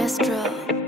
Astro.